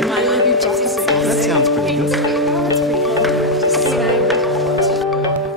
That sounds pretty good.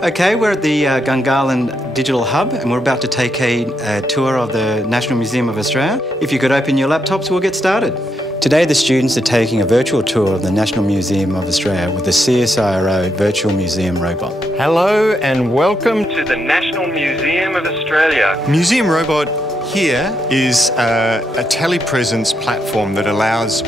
Okay, we're at the uh, Gungahlin Digital Hub and we're about to take a, a tour of the National Museum of Australia. If you could open your laptops, we'll get started. Today, the students are taking a virtual tour of the National Museum of Australia with the CSIRO Virtual Museum Robot. Hello and welcome to the National Museum of Australia. Museum Robot here is a, a, telepresence platform that allows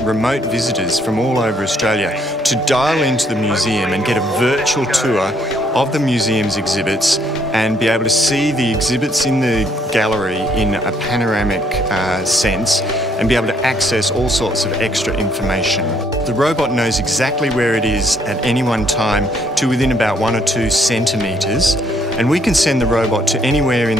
remote visitors from all over Australia to dial into the museum and get a virtual tour of the museum's exhibits and be able to see the exhibits in the gallery in a panoramic uh, sense and be able to access all sorts of extra information. The robot knows exactly where it is at any one time to within about one or two centimetres and we can send the robot to anywhere in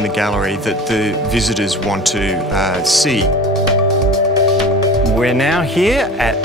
the gallery that the visitors want to uh, see. We're now here at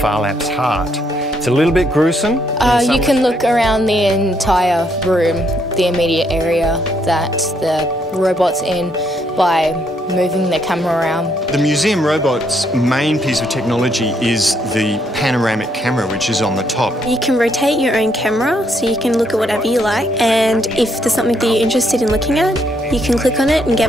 Phar Lap's Heart. It's a little bit gruesome. Uh, you can look around the entire room, the immediate area that the robot's in by moving the camera around. The museum robot's main piece of technology is the panoramic camera, which is on the top. You can rotate your own camera so you can look at whatever you like, and if there's something that you're interested in looking at, you can click on it and get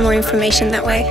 more information that way.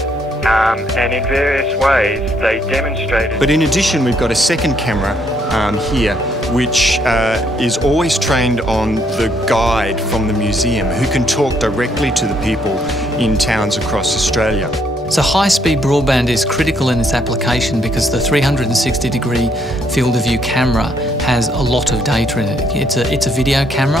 Um, and in various ways, they demonstrated. But in addition, we've got a second camera um, here which uh, is always trained on the guide from the museum who can talk directly to the people in towns across Australia. So high speed broadband is critical in its application because the 360 degree field of view camera has a lot of data in it. It's a, it's a video camera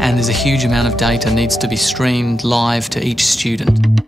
and there's a huge amount of data needs to be streamed live to each student.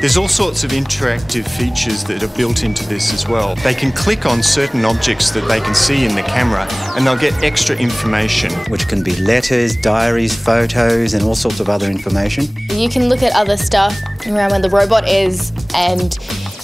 There's all sorts of interactive features that are built into this as well. They can click on certain objects that they can see in the camera and they'll get extra information. Which can be letters, diaries, photos, and all sorts of other information. You can look at other stuff around where the robot is and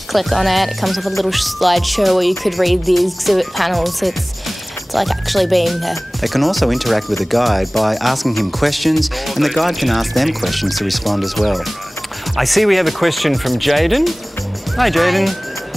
click on it. It comes with a little slideshow where you could read the exhibit panels. It's it's like actually being there. They can also interact with the guide by asking him questions, and the guide can ask them questions to respond as well. I see we have a question from Jaden. Hi, Jaden.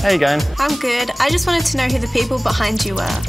How you going? I'm good. I just wanted to know who the people behind you were.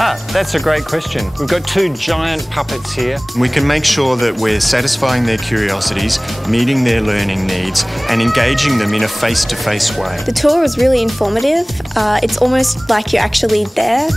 Ah, that's a great question. We've got two giant puppets here. We can make sure that we're satisfying their curiosities, meeting their learning needs, and engaging them in a face to face way. The tour was really informative. Uh, it's almost like you're actually there.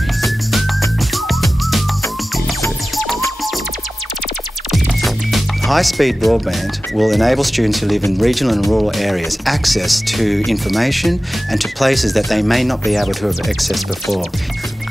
High-speed broadband will enable students who live in regional and rural areas access to information and to places that they may not be able to have accessed before.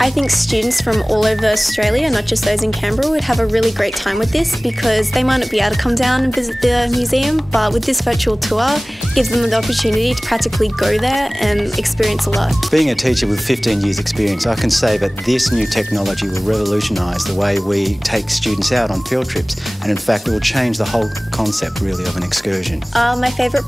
I think students from all over Australia, not just those in Canberra, would have a really great time with this because they might not be able to come down and visit the museum, but with this virtual tour, it gives them the opportunity to practically go there and experience a lot. Being a teacher with 15 years experience, I can say that this new technology will revolutionise the way we take students out on field trips and in fact it will change the whole concept really of an excursion. Uh, my favourite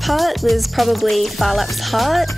part was probably Farlap's Lap's Heart.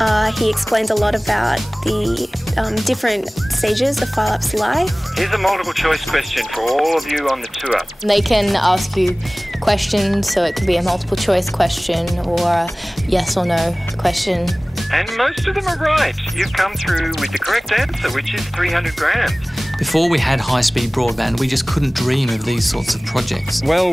Uh, he explains a lot about the um, different stages of Phar Lap's life. Here's a multiple choice question for all of you on the tour. They can ask you questions, so it could be a multiple choice question or a yes or no question. And most of them are right. You've come through with the correct answer, which is 300 grams. Before we had high-speed broadband, we just couldn't dream of these sorts of projects. Well,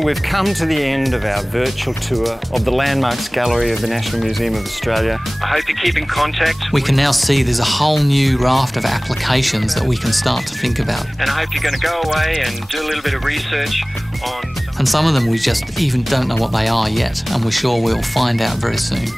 we've come to the end of our virtual tour of the Landmarks Gallery of the National Museum of Australia. I hope you keep in contact. We can now see there's a whole new raft of applications that we can start to think about. And I hope you're going to go away and do a little bit of research on... And some of them we just even don't know what they are yet, and we're sure we'll find out very soon.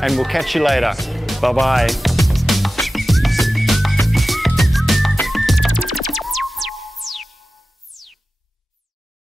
And we'll catch you later. Bye-bye.